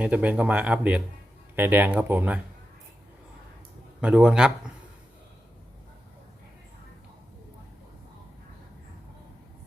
นี่จะเบนก็มาอัปเดตไก่แดงครับผมนะ มาดูกันครับ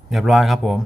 เรียบร้อยครับผม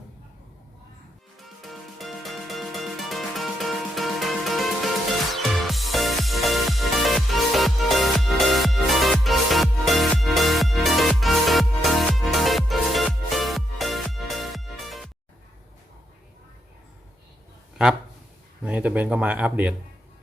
นนี้ตะเบนก็มาอัปเดต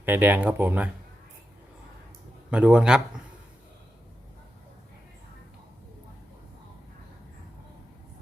ไก่แดงครับผมนะ มาดูกันครับ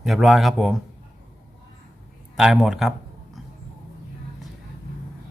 เรียบร้อยครับผม ตายหมดครับ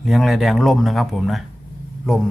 เลี้ยงไรแดงล่มนะครับผมนะล่ม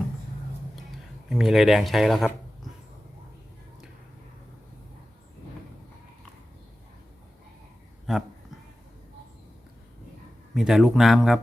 ไม่มีไรแดงใช้แล้วครับครับ มีแต่ลูกน้ำครับ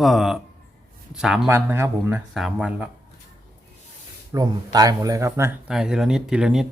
ก็สามวันนะครับผมนะสามวันแล้วล่มตายหมดเลยครับนะตายทีละนิดทีละนิด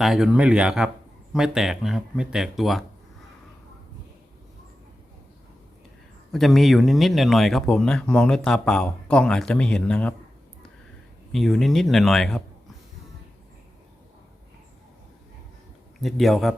ตายจนไม่เหลือครับ ไม่แตกนะครับ ไม่แตกตัว ก็จะมีอยู่นิดๆหน่อยๆครับ ผมนะมองด้วยตาเปล่ากล้องอาจจะไม่เห็นนะครับ มีอยู่นิดๆหน่อยๆครับ นิดเดียวครับ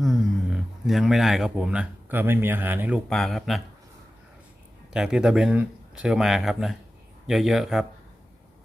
อืมเลี้ยงไม่ได้ครับผมนะ ก็ไม่มีอาหารให้ลูกปลาครับนะ จากที่ตะเบนซื้อมาครับนะ เยอะๆครับ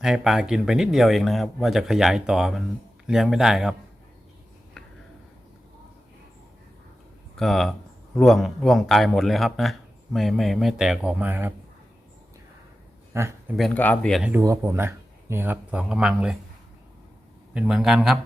ให้ปลากินไปนิดเดียวเองนะครับ ว่าจะขยายต่อมันเลี้ยงไม่ได้ครับ ก็ร่วงร่วงตายหมดเลยครับนะ ไม่ไม่ไม่แตกออกมาครับนะตะเบนก็อัปเดตให้ดูครับผมนะ นี่ครับสองกำมังเลย เป็นเหมือนกันครับ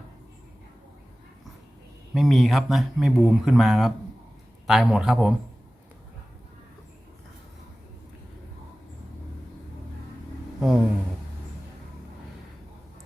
ไม่มีครับนะ ไม่บูมขึ้นมาครับ ตายหมดครับผมอืม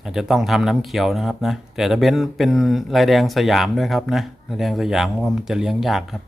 อาจจะต้องทำน้ำเขียวนะครับนะ แต่ถ้าเบนเป็นลายแดงสยามด้วยครับนะลายแดงสยามเพราะว่ามันจะเลี้ยงยากครับ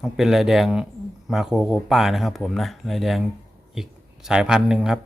ต้องเป็นลายแดงมาโคโคป้านะครับ ผมนะลายแดงอีกสายพันธุ์หนึ่งครับ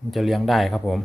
มันจะเลี้ยงได้ครับผม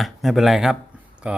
อะไม่เป็นไรครับ ก็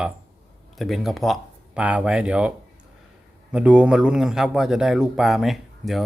ตะเบนกระเพาะปลาไว้เดี๋ยว มาดูมาลุ้นกันครับ ว่าจะได้ลูกปลาไหมเดี๋ยว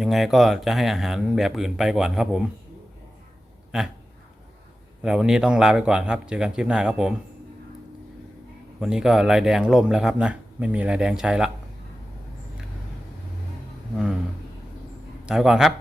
ยังไงก็จะให้อาหารแบบอื่นไปก่อนครับผมอะเราวันนี้ต้องลาไปก่อนครับ เจอกันคลิปหน้าครับผม วันนี้ก็ลายแดงล่มแล้วครับนะ ไม่มีลายแดงใช้ละอืมลาไปก่อนครับ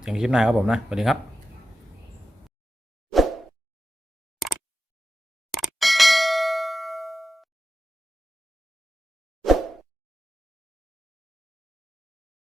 เจอกันคลิปหน้าครับผมนะสวัสดีครับ